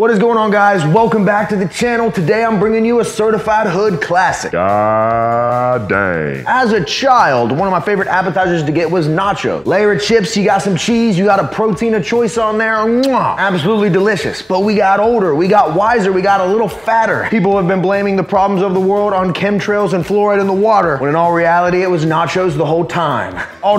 What is going on guys? Welcome back to the channel. Today I'm bringing you a certified hood classic. God dang. As a child, one of my favorite appetizers to get was nacho. Layer of chips, you got some cheese, you got a protein of choice on there. Mwah! Absolutely delicious. But we got older, we got wiser, we got a little fatter. People have been blaming the problems of the world on chemtrails and fluoride in the water, when in all reality it was nachos the whole time. All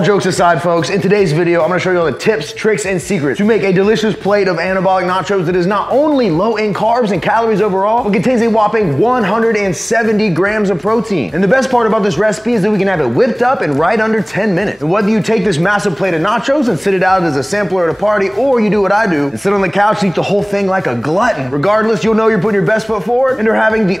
jokes aside folks, in today's video I'm gonna show you all the tips, tricks, and secrets to make a delicious plate of anabolic nachos that is not only only low in carbs and calories overall, but contains a whopping 170 grams of protein. And the best part about this recipe is that we can have it whipped up in right under 10 minutes. And whether you take this massive plate of nachos and sit it out as a sampler at a party, or you do what I do and sit on the couch and eat the whole thing like a glutton, regardless, you'll know you're putting your best foot forward and are having the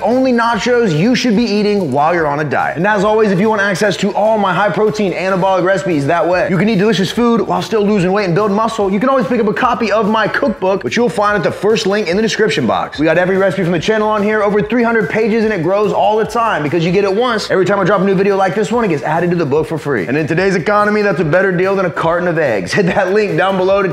only nachos you should be eating while you're on a diet. And as always, if you want access to all my high protein anabolic recipes that way, you can eat delicious food while still losing weight and build muscle, you can always pick up a copy of my cookbook, which you'll find at the first link link in the description box. We got every recipe from the channel on here, over 300 pages, and it grows all the time because you get it once. Every time I drop a new video like this one, it gets added to the book for free. And in today's economy, that's a better deal than a carton of eggs. Hit that link down below to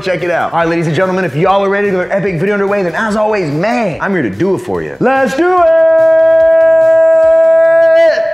check it out. All right, ladies and gentlemen, if y'all are ready to get an epic video underway, then as always, man, I'm here to do it for you. Let's do it!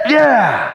Yeah!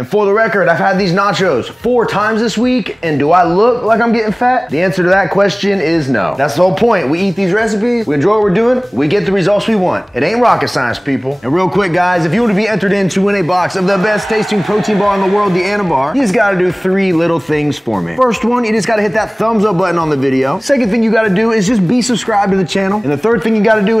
And for the record, I've had these nachos four times this week, and do I look like I'm getting fat? The answer to that question is no. That's the whole point. We eat these recipes, we enjoy what we're doing, we get the results we want. It ain't rocket science, people. And real quick, guys, if you want to be entered in to win a box of the best tasting protein bar in the world, the Anabar, you just gotta do three little things for me. First one, you just gotta hit that thumbs up button on the video. Second thing you gotta do is just be subscribed to the channel. And the third thing you gotta do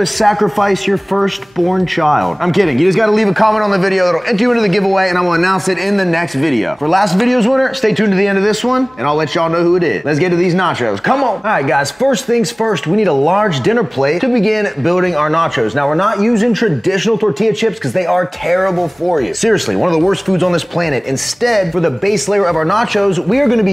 is sacrifice your firstborn child. I'm kidding. You just gotta leave a comment on the video that'll enter you into the giveaway, and I'm gonna announce it in in the next video. For last video's winner, stay tuned to the end of this one, and I'll let y'all know who it is. Let's get to these nachos. Come on. All right, guys, first things first, we need a large dinner plate to begin building our nachos. Now, we're not using traditional tortilla chips because they are terrible for you. Seriously, one of the worst foods on this planet. Instead, for the base layer of our nachos, we are gonna be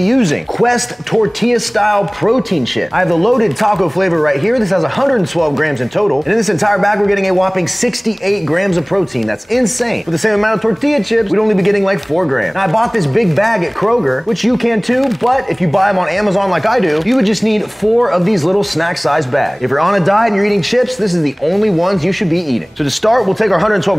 using Quest tortilla style protein chip. I have the loaded taco flavor right here. This has 112 grams in total. And in this entire bag, we're getting a whopping 68 grams of protein. That's insane. For the same amount of tortilla chips, we'd only be getting like four grams. Now, I bought this big bag at Kroger, which you can too, but if you buy them on Amazon like I do, you would just need four of these little snack size bags. If you're on a diet and you're eating chips, this is the only ones you should be eating. So to start, we'll take our 112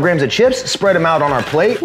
grams of chips, spread them out on our plate.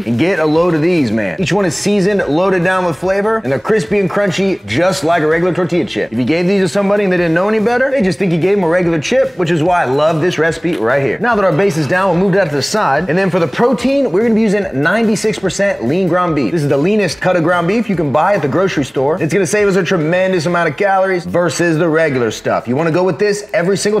and get a load of these, man. Each one is seasoned, loaded down with flavor, and they're crispy and crunchy, just like a regular tortilla chip. If you gave these to somebody and they didn't know any better, they just think you gave them a regular chip, which is why I love this recipe right here. Now that our base is down, we'll move that to the side. And then for the protein, we're gonna be using 96 96% lean ground beef. This is the leanest cut of ground beef you can buy at the grocery store. It's gonna save us a tremendous amount of calories versus the regular stuff. You wanna go with this every single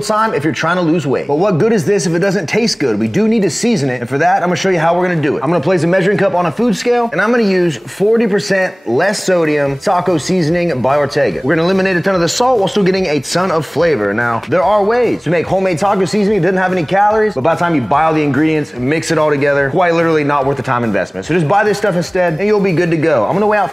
time if you're trying to lose weight. But what good is this if it doesn't taste good? We do need to season it, and for that, I'm gonna show you how we're gonna do it. I'm gonna place a measuring cup on a food scale, and I'm gonna use 40% less sodium taco seasoning by Ortega. We're gonna eliminate a ton of the salt while still getting a ton of flavor. Now, there are ways to make homemade taco seasoning that doesn't have any calories, but by the time you buy all the ingredients, mix it all together, quite literally not worth the time investment investment. So just buy this stuff instead and you'll be good to go. I'm gonna weigh out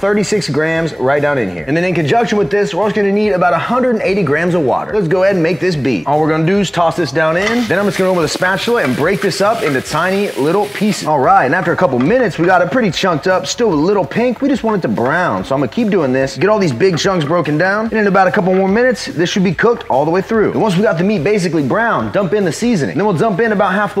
36 grams right down in here. And then in conjunction with this, we're also gonna need about 180 grams of water. Let's go ahead and make this beat. All we're gonna do is toss this down in. Then I'm just gonna go with a spatula and break this up into tiny little pieces. All right, and after a couple minutes, we got it pretty chunked up, still a little pink. We just want it to brown. So I'm gonna keep doing this, get all these big chunks broken down. And in about a couple more minutes, this should be cooked all the way through. And once we got the meat basically brown, dump in the seasoning. Then we'll dump in about half the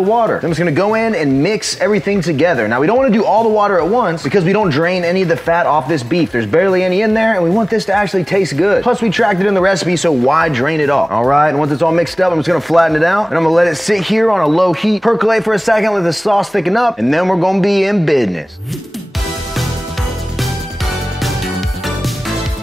water. Then I'm just gonna go in and mix everything together. Now we don't wanna do all the water at once because we don't drain any of the fat off this beef. There's barely any in there and we want this to actually taste good. Plus we tracked it in the recipe, so why drain it off? All right, and once it's all mixed up, I'm just gonna flatten it out and I'm gonna let it sit here on a low heat, percolate for a second, let the sauce thicken up, and then we're gonna be in business.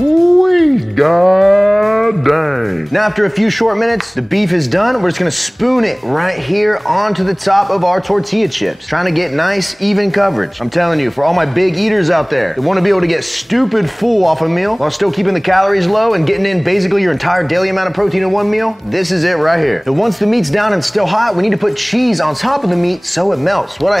Ooh, God dang. Now after a few short minutes, the beef is done. We're just gonna spoon it right here onto the top of our tortilla chips. Trying to get nice, even coverage. I'm telling you, for all my big eaters out there that wanna be able to get stupid full off a meal while still keeping the calories low and getting in basically your entire daily amount of protein in one meal, this is it right here. And once the meat's down and still hot, we need to put cheese on top of the meat so it melts. What I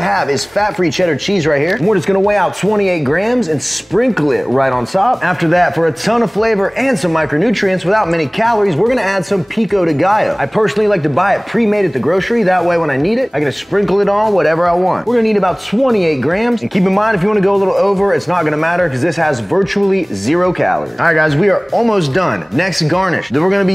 have is fat-free cheddar cheese right here. And we're just gonna weigh out 28 grams and sprinkle it right on top. After that, for a ton of flavor and some micronutrients without many calories, we're gonna add some pico de gallo. I personally like to buy it pre-made at the grocery, that way when I need it, I can sprinkle it on whatever I want. We're gonna need about 28 grams, and keep in mind if you wanna go a little over, it's not gonna matter because this has virtually zero calories. All right guys, we are almost done. Next garnish that we're gonna be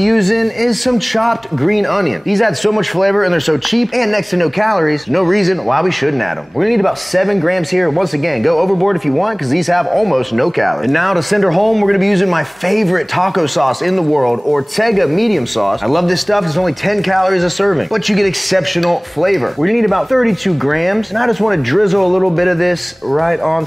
using is some chopped green onion. These add so much flavor and they're so cheap and next to no calories, no reason why we shouldn't add them. We're gonna need about seven grams here. Once again, go overboard if you want because these have almost no calories. And now to send her home, we're gonna be using my favorite taco sauce in the world, Ortega medium sauce. I love this stuff, it's only 10 calories a serving, but you get exceptional flavor. We're gonna need about 32 grams, and I just wanna drizzle a little bit of this right on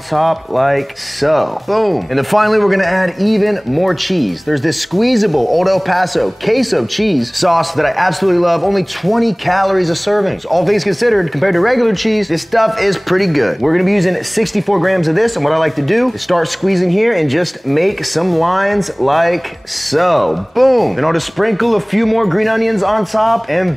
top like so. Boom. And then finally, we're gonna add even more cheese. There's this squeezable Old El Paso queso cheese sauce that I absolutely love, only 20 calories a serving. So all things considered, compared to regular cheese, this stuff is pretty good. We're gonna be using 64 grams of this, and what I like to do is start squeezing here and just make some lines like so. Boom. Then I'll just sprinkle a few more green onions on top, and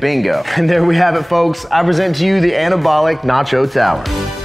bingo. And there we have it, folks. I present to you the Anabolic Nacho Tower.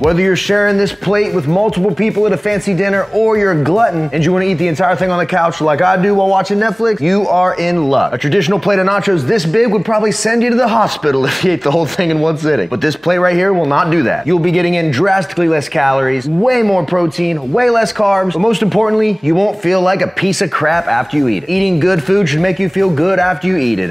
Whether you're sharing this plate with multiple people at a fancy dinner or you're a glutton and you want to eat the entire thing on the couch like I do while watching Netflix, you are in luck. A traditional plate of nachos this big would probably send you to the hospital if you ate the whole thing in one sitting. But this plate right here will not do that. You'll be getting in drastically less calories, way more protein, way less carbs, but most importantly, you won't feel like a piece of crap after you eat it. Eating good food should make you feel good after you eat it.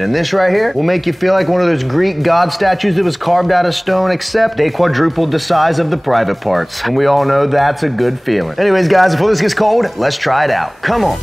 And this right here will make you feel like one of those Greek god statues that was carved out of stone, except they quadrupled the size of the private parts. And we all know that's a good feeling. Anyways, guys, before this gets cold, let's try it out. Come on.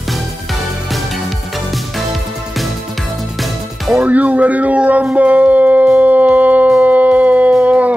Are you ready to rumble?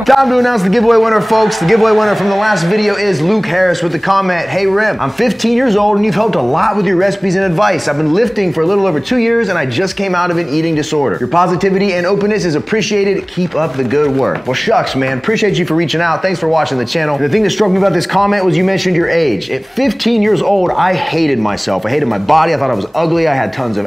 Time to announce the giveaway winner, folks. The giveaway winner from the last video is Luke Harris with the comment, Hey Rim, I'm 15 years old and you've helped a lot with your recipes and advice. I've been lifting for a little over two years and I just came out of an eating disorder. Your positivity and openness is appreciated. Keep up the good work. Well, shucks, man. Appreciate you for reaching out. Thanks for watching the channel. And the thing that struck me about this comment was you mentioned your age. At 15 years old, I hated myself. I hated my body. I thought I was ugly. I had tons of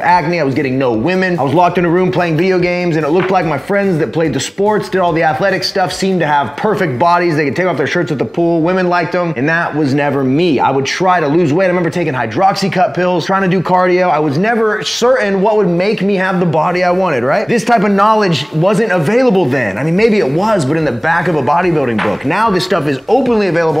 acne. I was getting no women. I was locked in a room playing video games and it looked like my friends that played the sports, did all the athletic stuff, seemed to have perfect bodies. They could take off their shirts at the pool. Women liked them. And that was never me. I would try to lose weight. I remember taking hydroxycut pills, trying to do cardio. I was never certain what would make me have the body I wanted, right? This type of knowledge wasn't available then. I mean, maybe it was, but in the back of a bodybuilding book. Now this stuff is openly available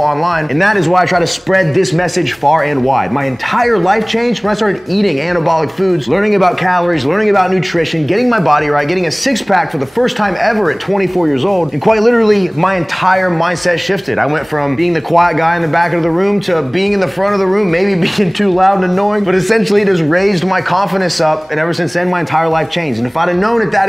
online. And that is why I try to spread this message far and wide. My entire life changed when I started eating anabolic foods, learning about calories, learning about nutrition, getting my body right, getting a six pack for the first time ever at 24 years old. And quite literally, my entire mindset shifted. I went from being the quiet guy in the back of the room to being in the front of the room, maybe being too loud and annoying, but essentially it just raised my confidence up. And ever since then, my entire life changed. And if I'd have known at that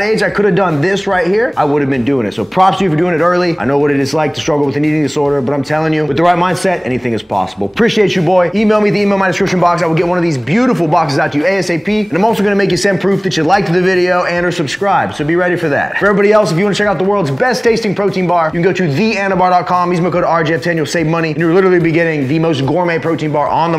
age I could have done this right here, I would have been doing it. So props to you for doing it early. I know what it is like to struggle with an eating disorder, but I'm telling you, with the right mindset, anything is possible. Appreciate you, boy. Email me the email in my description box. I will get one of these beautiful boxes out to you ASAP. And I'm also gonna make you send proof that you liked the video and or subscribe. So be ready for that. For everybody else, if you wanna check out the world's best tasting protein bar, you can go to theanabar.com. Use my code RJF10, you'll save money, and you'll literally be getting the most gourmet protein bar on the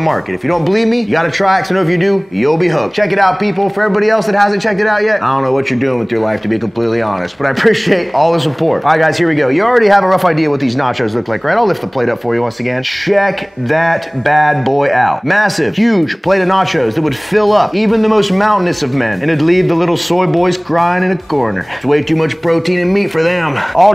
market. If you don't believe me, you gotta try it, I know if you do, you'll be hooked. Check it out, people. For everybody else that hasn't checked it out yet, I don't know what you're doing with your life, to be completely honest, but I appreciate all the support. All right, guys, here we go. You already have a rough idea what these nachos look like, right? I'll lift the plate up for you once again. Check that bad boy out. Massive, huge plate of nachos that would fill up even the most mountainous of men, and it'd leave the little soy boys crying in a corner. It's way too much protein and meat for them. All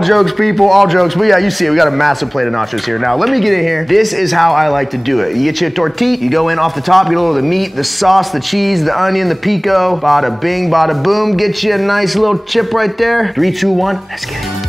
jokes, people, all jokes. But yeah, you see it. We got a massive plate of nachos here. Now, let me get in here. This is how I like to do it. You get you a tortilla, you go in off the top, you get a little of the meat, the sauce, the cheese, the onion, the pico. Bada bing, bada boom. Get you a nice little chip right there. Three, two, one. Let's get it.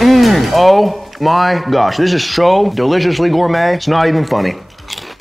Mmm. Oh my gosh. This is so deliciously gourmet. It's not even funny.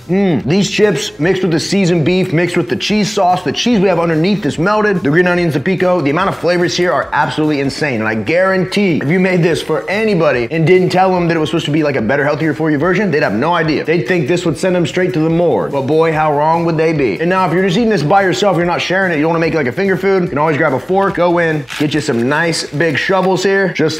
Mmm, these chips mixed with the seasoned beef, mixed with the cheese sauce, the cheese we have underneath is melted, the green onions, the pico, the amount of flavors here are absolutely insane. And I guarantee if you made this for anybody and didn't tell them that it was supposed to be like a better, healthier for you version, they'd have no idea. They'd think this would send them straight to the morgue. But boy, how wrong would they be? And now if you're just eating this by yourself, you're not sharing it, you don't wanna make it like a finger food, you can always grab a fork, go in, get you some nice big shovels here, just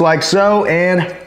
like so, and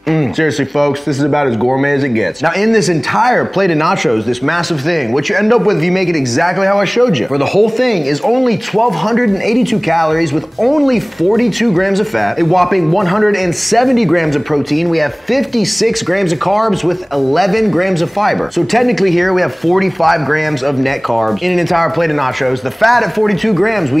Mm, seriously, folks, this is about as gourmet as it gets. Now, in this entire plate of nachos, this massive thing, what you end up with if you make it exactly how I showed you, for the whole thing is only 1,282 calories with only 42 grams of fat, a whopping 170 grams of protein. We have 56 grams of carbs with 11 grams of fiber. So technically here we have 45 grams of net carbs in an entire plate of nachos. The fat at 42 grams, we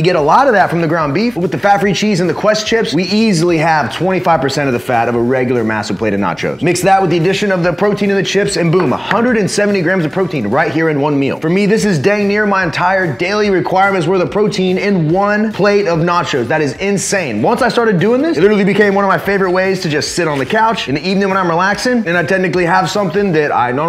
get a lot of that from the ground beef, but with the fat-free cheese and the Quest chips, we easily have 25% of the fat of a regular massive plate of nachos. Mix that with the addition of the protein in the chips and boom, 170 grams of protein right here in one meal. For me, this is dang near my entire daily requirements worth of protein in one plate of nachos. That is insane. Once I started doing this, it literally became one of my favorite ways to just sit on the couch in the evening when I'm relaxing and I technically have something that I not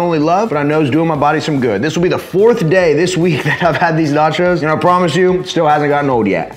only love, but I know is doing my body some good. This will be the fourth day this week that I've had these nachos and I promise you, still hasn't gotten old yet.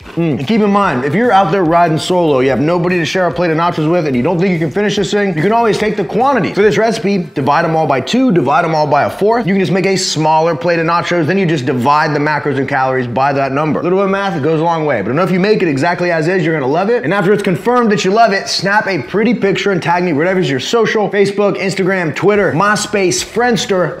Mm. And keep in mind, if you're out there riding solo, you have nobody to share a plate of nachos with, and you don't think you can finish this thing, you can always take the quantity. For this recipe, divide them all by two, divide them all by a fourth. You can just make a smaller plate of nachos, then you just divide the macros and calories by that number. A little bit of math, it goes a long way. But I know if you make it exactly as is, you're gonna love it. And after it's confirmed that you love it, snap a pretty picture and tag me whatever's your social, Facebook, Instagram, Twitter, MySpace, Friendster.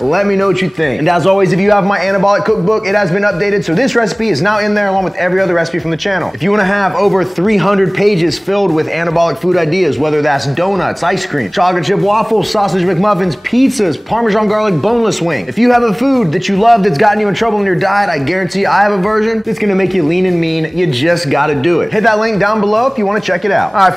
Let me know what you think. And as always, if you have my anabolic cookbook, it has been updated. So this recipe is now in there along with every other recipe from the channel. If you wanna have over 300 pages filled with anabolic food ideas, whether that's donuts, ice cream, chocolate chip waffles, sausage McMuffins, pizzas, Parmesan garlic boneless wing. If you have a food that you love that's gotten you in trouble in your diet, I guarantee I have a version that's gonna make you lean and mean. You just gotta do it. Hit that link down below if you wanna check it out. All right,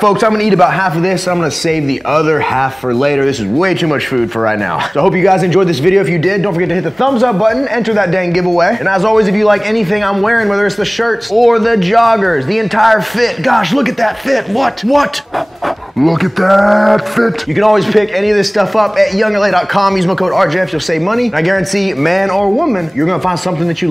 folks, I'm gonna eat about half of this. I'm gonna save the other half for later. This is way too much food for right now. So I hope you guys enjoyed this video. If you did, don't forget to hit the thumbs up button, enter that dang giveaway. And as always, if you like anything I'm wearing, whether it's the shirts or the joggers, the entire fit. Gosh, look at that fit. What? What? Look at that fit. You can always pick any of this stuff up at youngla.com. Use my code RJF, you'll save money. And I guarantee, man or woman, you're gonna find something that you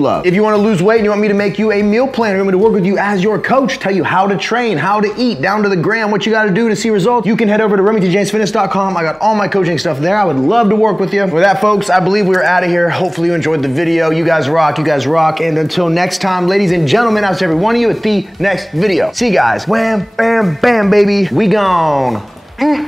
love. If you wanna lose weight and you want me to make you a meal plan, you want me to work with you as your coach, tell you how to train, how to eat, down to the gram, what you gotta do to see results, you can head over to RemingtonJamesFitness.com. I got all my coaching stuff there. I would love to work with you. With that, folks, I believe we're out of here. Hopefully you enjoyed the video. You guys rock, you guys rock. And until next time, ladies and gentlemen, I'll see every one of you at the next video. See you guys. Wham, bam, bam, baby. We gone. Mm. Mm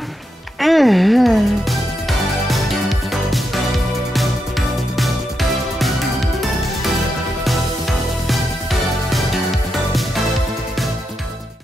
-hmm.